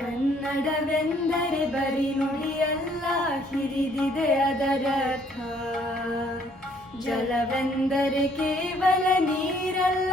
ಕನ್ನಡವೆಂದರೆ ಬರಿ ನುಡಿಯಲ್ಲ, ಹಿರಿದಿದೆ ಅದರರ್ಥ ಜಲವೆಂದರೆ ಕೇವಲ ನೀರಲ್ಲ,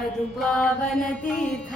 ಅದು ಪಾವನ ತೀರ್ಥ.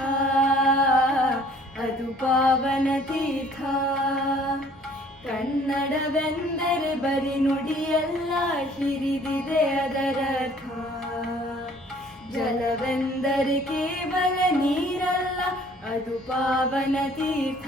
ಅದು ಪಾವನ ತೀರ್ಥ. ಕನ್ನಡವೆಂದರೆ ಬರಿ ನುಡಿಯಲ್ಲ, ಹಿರಿದಿದೆ ಅದರರ್ಥ ಜಲವೆಂದರೆ ಕೇವಲ ನೀರಲ್ಲ, ಅದು ಪಾವನ ತೀರ್ಥ.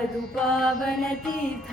ಅದು ಪಾವನ ತೀರ್ಥ.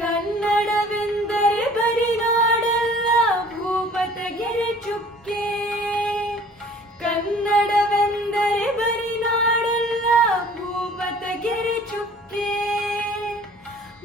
ಕನ್ನಡವೆಂದರೆ ಬರಿ ನಾಡಲ್ಲ ಭೂಪತಗೆರೆ ಚುಕ್ಕೆ. ಕನ್ನಡವೆಂದರೆ ಬರಿನಾಡಲ್ಲ ಭೂಪತಗೆರೆ ಚುಕ್ಕೆ.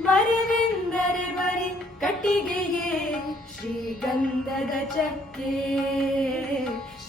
ಮರವೆಂದರೆ ಬರಿ ಕಟ್ಟಿಗೆಗೆ ಶ್ರೀಗಂಧದ ಚಕ್ಕೆ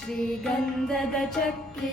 ಶ್ರೀಗಂಧದ ಚಕ್ಕೆ.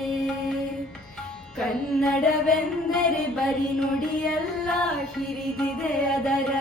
ಕನ್ನಡವೆಂದರೆ ಬರಿ ನುಡಿಯಲ್ಲ, ಹಿರಿದಿದೆ ಅದರ.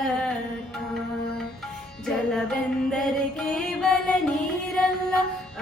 ಜಲವೆಂದರೆ ಕೇವಲ ನೀರಲ್ಲ,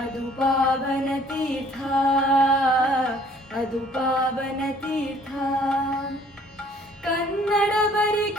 ಅದು ಪಾವನ ತೀರ್ಥ. ಅದು ಪಾವನ ತೀರ್ಥ. ಕನ್ನಡ ಬರಿ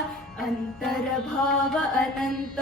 ವಿಗ್ರಹವಲ್ಲ ಅಂತರ ಭಾವ ಅನಂತ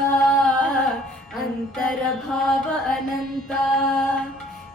ಅಂತರ ಭಾವ ಅನಂತ.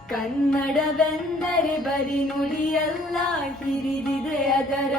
ಕನ್ನಡವೆಂದರೆ ಬರಿ ನುಡಿಯಲ್ಲ, ಹಿರಿದಿದೆ ಅದರ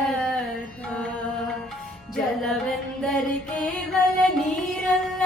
ಜಲ ಜಲವೆಂದರೆ ಕೇವಲ ನೀರಲ್ಲ,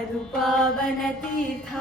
ಅದು ಪಾವನ ತೀರ್ಥ.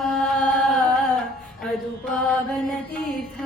ಅದು ಪಾವನ ತೀರ್ಥ.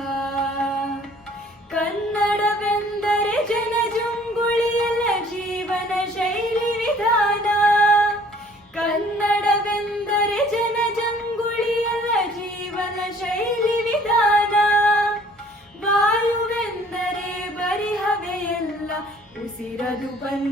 ಕನ್ನಡವೆಂದರೆ ಜನಜುಂಗುಳಿಯಲ್ಲ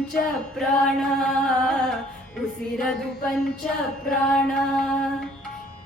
ಪಂಚ ಪ್ರಾಣ, ಉಸಿರದು ಪಂಚ ಪ್ರಾಣ.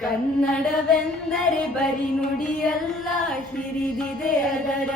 ಕನ್ನಡವೆಂದರೆ ಬರಿ ನುಡಿಯಲ್ಲ, ಹಿರಿದಿದೆ ಅದರ.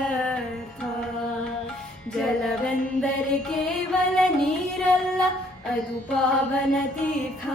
ಜಲವೆಂದರೆ ಕೇವಲ ನೀರಲ್ಲ, ಅದು ಪಾವನ ತೀರ್ಥ.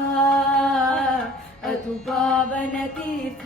ಅದು ಪಾವನ ತೀರ್ಥ.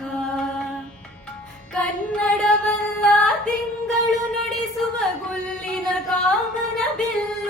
ಕನ್ನಡವಲ್ಲ, ತಿಂಗಳು ನಡೆಸುವ ಗುಲ್ಲಿನ ಕಾಮನ ಬಿಲ್ಲು.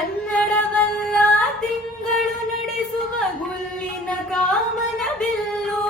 ಕನ್ನಡವಲ್ಲ, ತಿಂಗಳು ನಡೆಸುವ ಗುಲ್ಲಿನ ಕಾಮನ ಬಿಲ್ಲು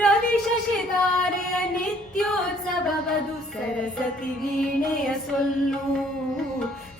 ರವಿ ಶಶಿಧಾರೆಯ ನಿತ್ಯೋತ್ಸವವದು ಸರಸ್ವತಿ ವೀಣೆಯ ಸೊಲ್ಲು.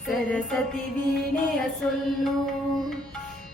ಸರಸ್ವತಿ ವೀಣೆಯ ಸೊಲ್ಲು.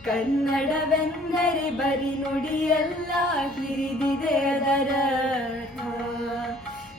ಕನ್ನಡವೆಂದರೆ ಬರಿ ನುಡಿಯಲ್ಲ, ಹಿರಿದಿದೆ ಅದರ.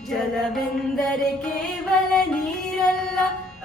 ಜಲವೆಂದರೆ ಕೇವಲ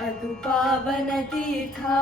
अदु पावनतीथा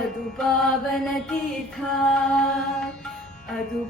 अदु पावनतीथा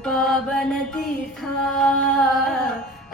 पावन तीथा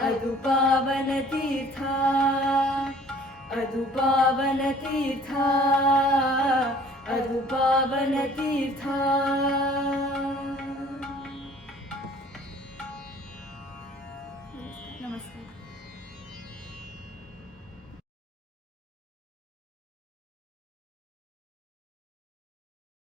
अदु पावनतीथा पावनतीथा अदु पावनतीथा